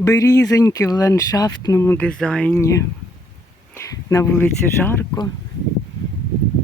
Берізоньки в ландшафтному дизайні. На вулиці жарко.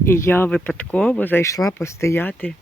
І я випадково зайшла постояти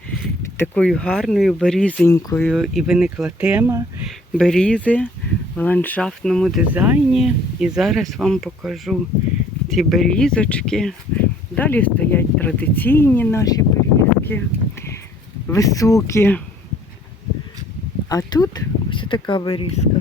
під такою гарною берізонькою. І виникла тема берізи в ландшафтному дизайні. І зараз вам покажу ці берізочки. Далі стоять традиційні наші берізки, високі. А тут ось така берізка.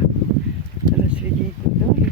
Зараз відійду далі.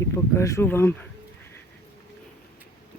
І покажу вам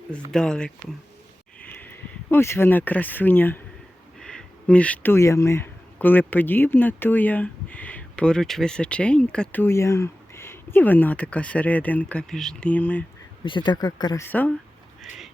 здалеку. Ось вона красуня між туями, коли подібна туя, поруч височенька туя, і вона така серединка між ними. Ось така краса.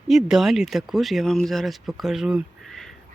І далі також я вам зараз покажу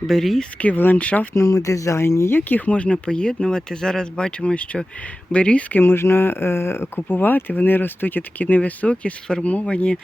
берізки в ландшафтному дизайні. Як їх можна поєднувати? Зараз бачимо, що берізки можна е, купувати, вони ростуть такі невисокі, сформовані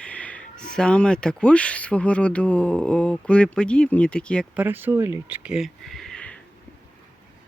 саме також свого роду кулеподібні, такі як парасолічки.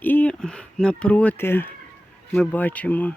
І напроти ми бачимо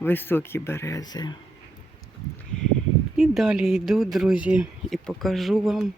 високі берези. І далі йду, друзі, і покажу вам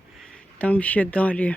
там ще далі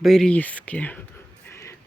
берізки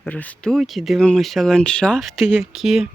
ростуть, дивимося ландшафти які,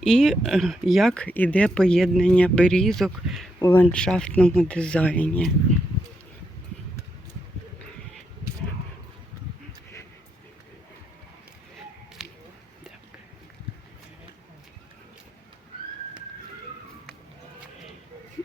і е, як іде поєднання берізок у ландшафтному дизайні.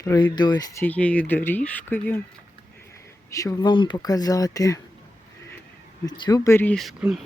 Пройду ось цією доріжкою, щоб вам показати оцю берізку.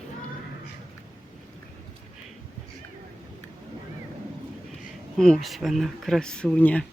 Ось вона, красуня.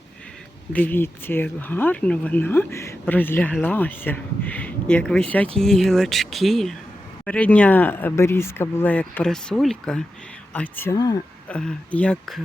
Дивіться, як гарно вона розляглася, як висять її гілочки. Передня берізка була як парасолька, а ця е, як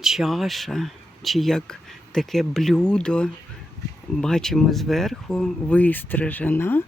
чаша чи як таке блюдо. Бачимо зверху вистрижена.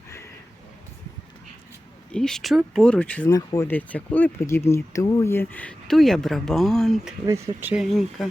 І що поруч знаходиться? Коли подібні тує, туя брабант височенька.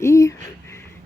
І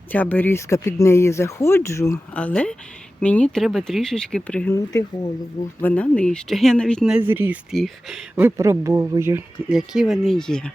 ця берізка під неї заходжу, але мені треба трішечки пригнути голову. Вона нижча. Я навіть на зріст їх випробовую, які вони є.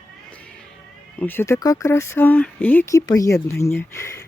Ось така краса. І які поєднання.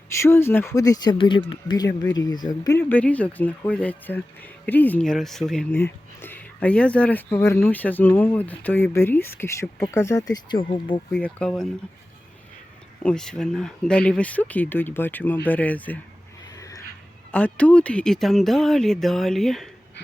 Що знаходиться біля, біля берізок? Біля берізок знаходяться різні рослини. А я зараз повернуся знову до тої берізки, щоб показати з цього боку, яка вона. Ось вона. Далі високі йдуть, бачимо, берези. А тут і там далі, далі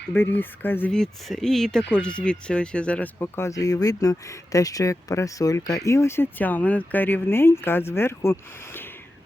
берізка звідси. І також звідси, ось я зараз показую, видно те, що як парасолька. І ось оця, вона така рівненька, а зверху,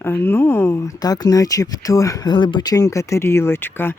ну, так начебто глибоченька тарілочка.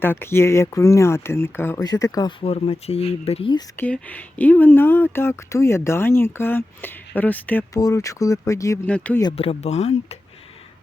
Так, є як вм'ятинка. Ось така форма цієї берізки. І вона так, туя даніка росте поруч, коли подібна, туя брабант.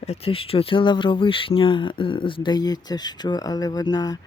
Е, Це що? Це лавровишня, е, здається, що, але вона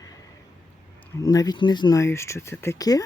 навіть не знаю, що це таке.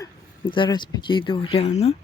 Зараз підійду гляну.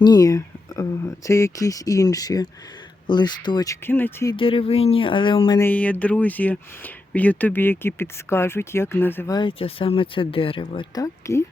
Ні, е, це якісь інші листочки на цій деревині, але у мене є друзі в Ютубі, які підскажуть, як називається саме це дерево. Так і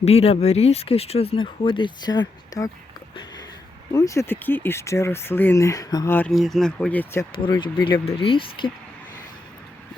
біля берізки, що знаходиться, так. Ось такі іще рослини гарні знаходяться поруч біля берізки.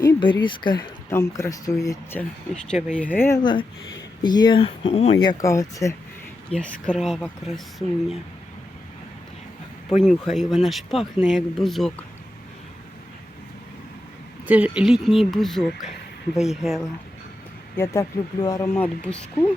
І берізка там красується. І ще вейгела є. О, яка це яскрава красуня. Понюхаю, вона ж пахне як бузок. Це літній бузок вейгела. Я так люблю аромат бузку.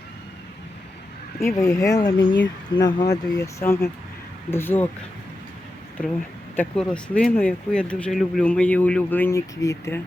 І вейгела мені нагадує саме бузок про таку рослину, яку я дуже люблю, мої улюблені квіти.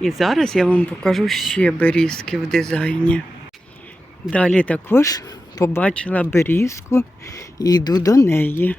І зараз я вам покажу ще берізки в дизайні. Далі також побачила берізку і йду до неї.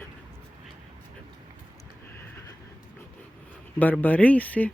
Барбариси,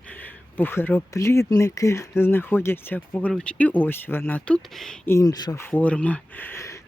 пухероплідники знаходяться поруч. І ось вона. Тут інша форма.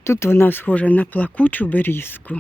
Тут вона схожа на плакучу берізку.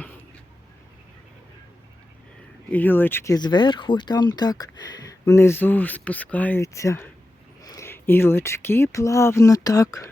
Гілочки зверху там так внизу спускаються. Гілочки плавно так.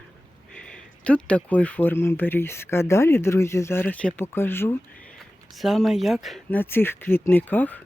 Тут такої форми берізка. Далі, друзі, зараз я покажу саме як на цих квітниках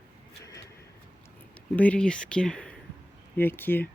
берізки, які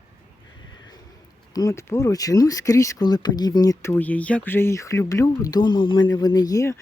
от поруч, ну скрізь коли подібні туї. Як вже їх люблю, вдома в мене вони є.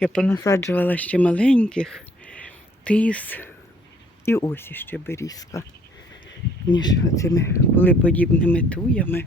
Я понасаджувала ще маленьких, тис і ось іще берізка. Між оцими кулеподібними туями.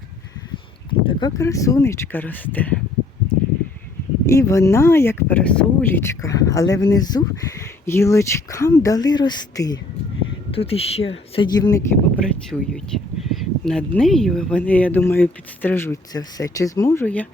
Така красунечка росте. І вона як парасолічка, але внизу гілочкам дали рости. Тут іще садівники попрацюють над нею. Вони, я думаю, підстрижуть це все. Чи зможу я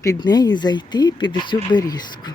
під неї зайти під цю берізку?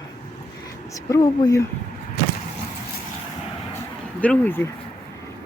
Спробую. Друзі,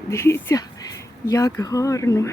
дивіться, як гарно.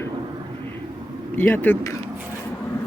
Я тут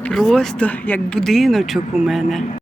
просто як будиночок у мене.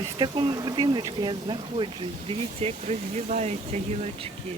Ось в такому будиночку я знаходжусь. Дивіться, як розвиваються гілочки.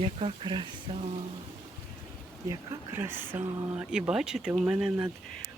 Яка краса, яка краса. І бачите, у мене над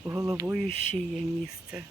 головою ще є місце.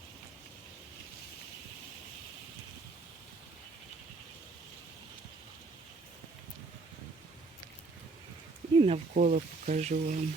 І навколо покажу вам.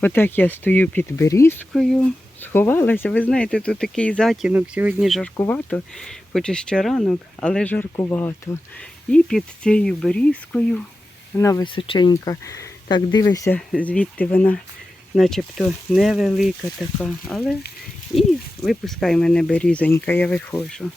Отак я стою під берізкою, сховалася. Ви знаєте, тут такий затінок, сьогодні жаркувато, хоч і ще ранок, але жаркувато. І під цією берізкою, вона височенька. Так дивишся, звідти вона начебто невелика така, але і випускай мене берізонька, я виходжу.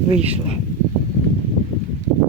Вийшла.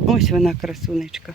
Ось вона красунечка.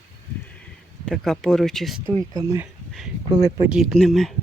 Така поруч із стуйками, кулеподібними. Ну,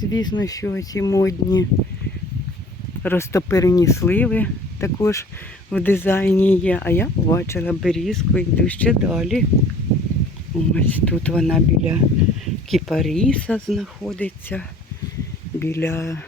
звісно, що ці модні розтопирені сливи також в дизайні є. А я побачила берізку, йду ще далі. Ось тут вона біля кіпаріса знаходиться, біля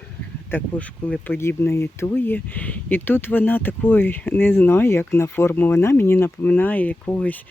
також кулеподібної туї. І тут вона такої, не знаю, як на форму, вона мені напоминає якогось,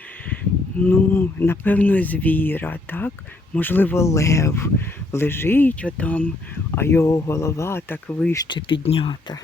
ну, напевно, звіра, так? Можливо, лев лежить отам, а його голова так вище піднята.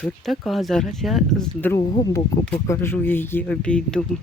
Тут така, зараз я з другого боку покажу її, обійду.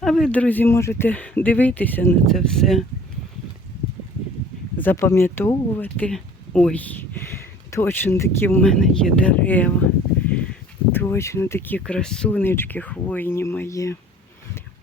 А ви, друзі, можете дивитися на це все запам'ятовувати. Ой, точно такі в мене є дерева. Точно такі красунечки хвойні мої.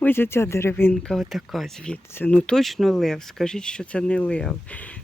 Ось оця деревинка отака звідси. Ну точно лев. Скажіть, що це не лев.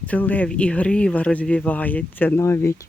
Це лев і грива розвивається навіть.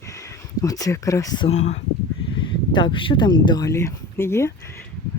Оце краса. Так, що там далі? Є?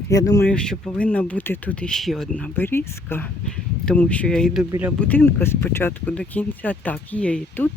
Я думаю, що повинна бути тут іще одна берізка тому що я йду біля будинку спочатку до кінця. Так, є і тут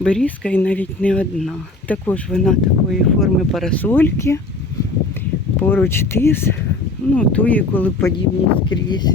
берізка і навіть не одна. Також вона такої форми парасольки, поруч тис, ну, туї, коли подібні скрізь.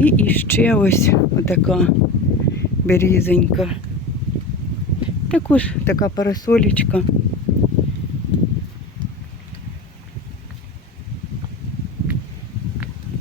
І іще ось отака берізонька. Також така парасолічка.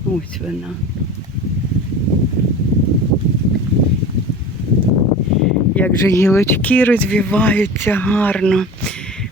Ось вона. Як же гілочки розвиваються гарно.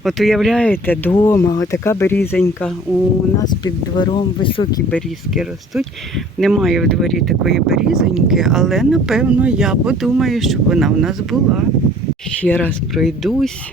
От уявляєте, дома, отака берізонька. У нас під двором високі берізки ростуть. Немає в дворі такої берізоньки, але напевно я подумаю, що вона в нас була. Ще раз пройдусь,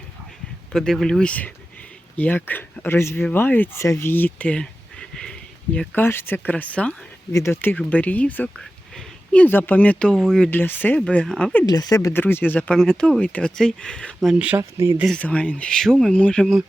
подивлюсь, як розвиваються віти. Яка ж це краса від отих берізок. І запам'ятовую для себе, а ви для себе, друзі, запам'ятовуйте оцей ландшафтний дизайн. Що ми можемо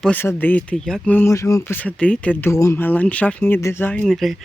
посадити, як ми можемо посадити вдома. Ландшафтні дизайнери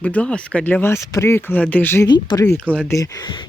Будь ласка, для вас приклади, живі приклади.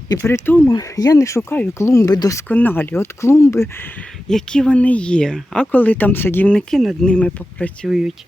І при тому я не шукаю клумби досконалі. От клумби, які вони є. А коли там садівники над ними попрацюють,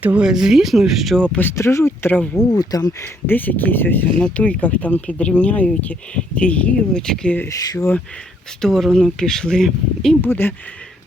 то звісно, що пострижуть траву, там десь якісь ось на туйках там підрівняють ті гілочки, що в сторону пішли. І буде,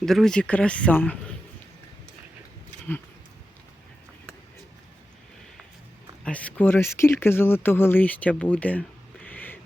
друзі, краса. А скоро скільки золотого листя буде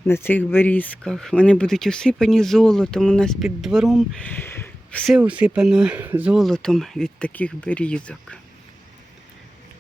на цих берізках. Вони будуть усипані золотом. У нас під двором все усипано золотом від таких берізок.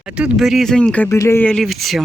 А тут берізонька біля ялівця.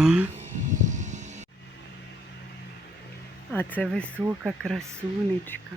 А це висока красунечка.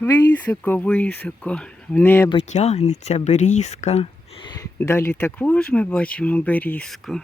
Високо-високо в небо тягнеться берізка. Далі також ми бачимо берізку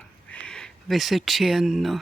височенно.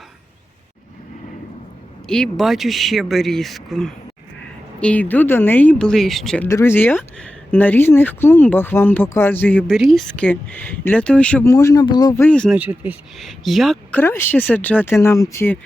І бачу ще берізку. І йду до неї ближче. Друзі, я на різних клумбах вам показую берізки для того, щоб можна було визначитись, як краще саджати нам ці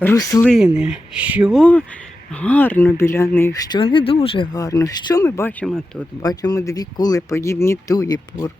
рослини, що гарно біля них, що не дуже гарно. Що ми бачимо тут? Бачимо дві кули подібні туї поруч.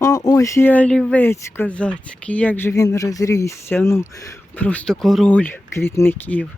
А ось і олівець козацький, як же він розрісся, ну просто король квітників.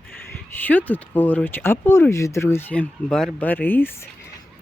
Що тут поруч? А поруч, друзі, барбарис.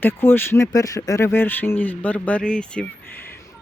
Також неперевершеність барбарисів.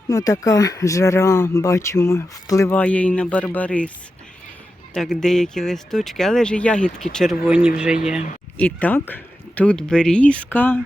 Ну, така жара, бачимо, впливає і на барбарис. Так, деякі листочки, але ж і ягідки червоні вже є. І так, тут берізка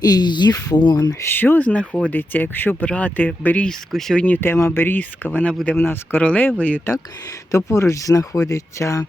і її фон. Що знаходиться, якщо брати берізку, сьогодні тема берізка, вона буде в нас королевою, так? то поруч знаходиться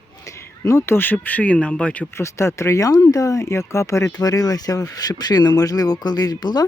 ну, то шипшина. Бачу, проста троянда, яка перетворилася в шипшину. Можливо, колись була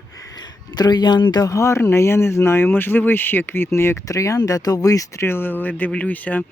троянда гарна, я не знаю. Можливо, ще квітне, як троянда, то вистрілили, дивлюся,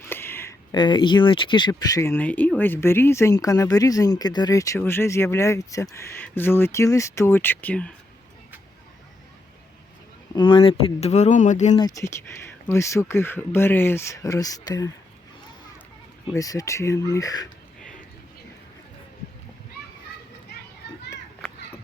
гілочки шипшини. І ось берізонька. На берізоньки, до речі, вже з'являються золоті листочки. У мене під двором 11 високих берез росте. Височенних.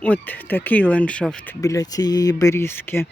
От такий ландшафт біля цієї берізки.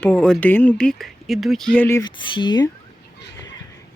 По один бік ідуть ялівці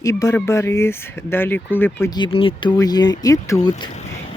і барбарис, далі кулеподібні туї. І тут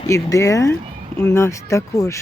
іде у нас також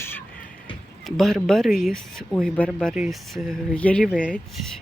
барбарис, ой, барбарис, е, ялівець.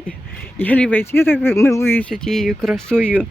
Ялівець. Я так милуюся тією красою,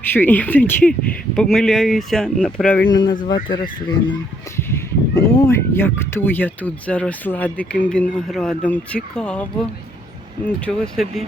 що іноді помиляюся правильно назвати рослину. О, як туя тут заросла диким виноградом. Цікаво. Нічого собі.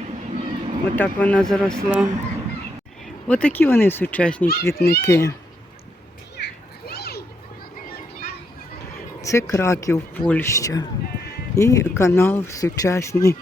Отак вона заросла. Отакі вони сучасні квітники. Це Краків, Польща. І канал Сучасні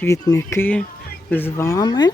квітники з вами.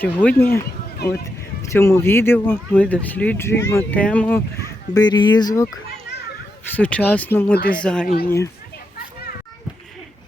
Сьогодні, от в цьому відео, ми досліджуємо тему берізок в сучасному дизайні.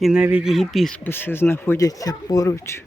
І навіть гібіскуси знаходяться поруч.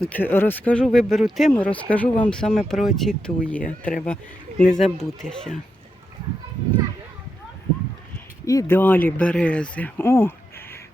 От розкажу, виберу тему, розкажу вам саме про ці туї. Треба не забутися. І далі берези. О,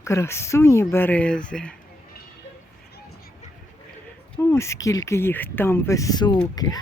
красуні берези. О, скільки їх там високих.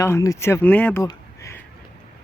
Тягнуться в небо.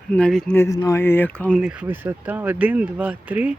Навіть не знаю, яка в них висота. Один, два, три,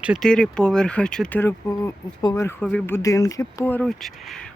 чотири поверха, чотириповерхові будинки поруч,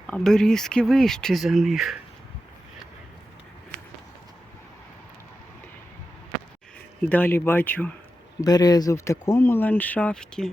а берізки вищі за них. Далі бачу березу в такому ландшафті.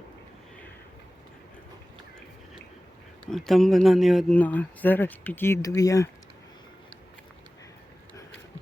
А там вона не одна. Зараз підійду я,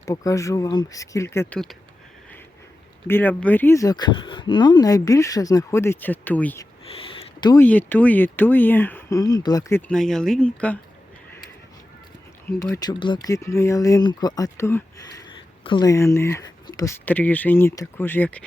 покажу вам, скільки тут біля берізок ну, найбільше знаходиться туй. Туї, туї, туї, блакитна ялинка. Бачу блакитну ялинку, а то клени пострижені, також як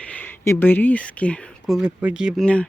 і берізки, кулеподібна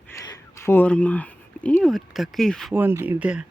форма. І от такий фон іде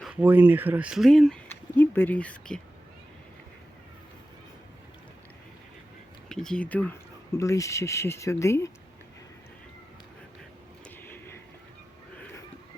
хвойних рослин і берізки. Підійду ближче ще сюди.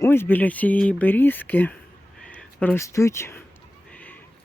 Ось біля цієї берізки ростуть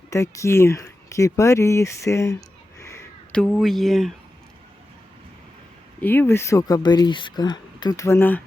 такі кипаріси, туї і висока берізка. Тут вона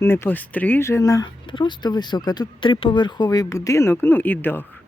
не пострижена, просто висока. Тут триповерховий будинок, ну і дах.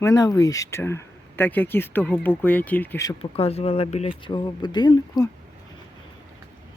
Вона вища, так як і з того боку я тільки що показувала біля цього будинку.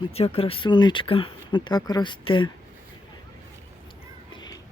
Оця красунечка отак росте.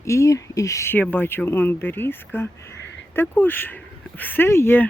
І, і ще бачу он берізка. Також все є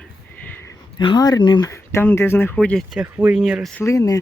гарним. Там, де знаходяться хвойні рослини,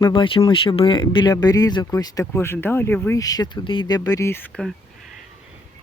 ми бачимо, що біля берізок ось також далі, вище туди йде берізка.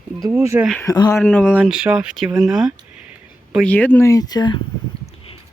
Дуже гарно в ландшафті вона поєднується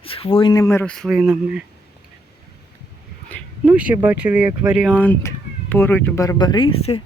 з хвойними рослинами. Ну, ще бачили як варіант поруч барбариси.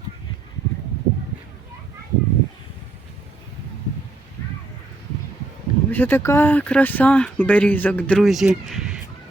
Ось така краса берізок, друзі.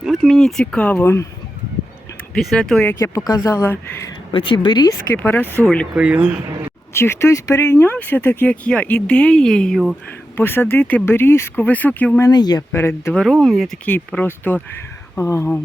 От мені цікаво, після того, як я показала оці берізки парасолькою, чи хтось перейнявся, так як я, ідеєю посадити берізку. Високі в мене є перед двором, є такий просто о,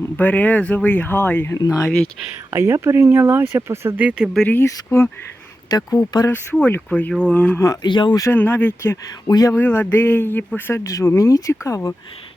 березовий гай навіть. А я перейнялася посадити берізку таку парасолькою. Я вже навіть уявила, де я її посаджу. Мені цікаво,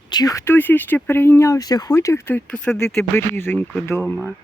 чи хтось іще перейнявся, хоче хтось посадити берізоньку вдома.